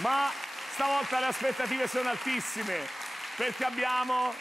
Ma stavolta le aspettative sono altissime perché abbiamo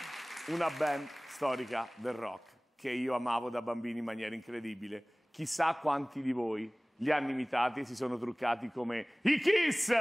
una band storica del rock che io amavo da bambino in maniera incredibile. Chissà quanti di voi li hanno imitati e si sono truccati come i Kiss!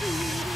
Come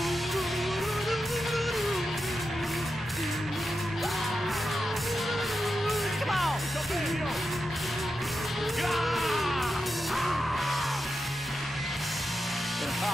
Woo!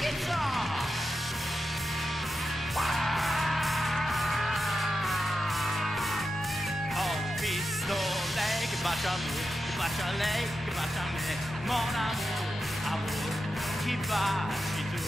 It's on! Ho visto lei che bacia lui, che bacia lei, che bacia me. Mon amour, amor, chi baci tu?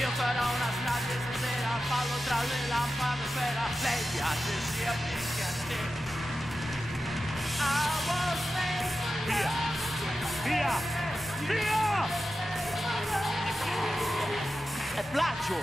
Io farò una strage stasera, fallo tra le lampade sfera. Lei piace sia che a te. Via! Via! È plagio!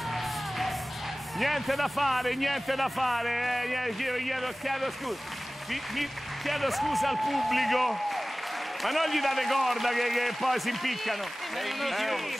Niente da fare, niente da fare. eh, niente, Io chiedo, chiedo scusa. Mi, mi- chiedo scusa al pubblico. Ma non gli date corda che, che poi si impiccano. Eh,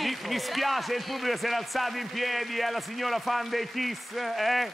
mi, mi spiace, il pubblico si era alzato in piedi, è la signora fan dei Kiss, eh?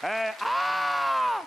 Eh, ah!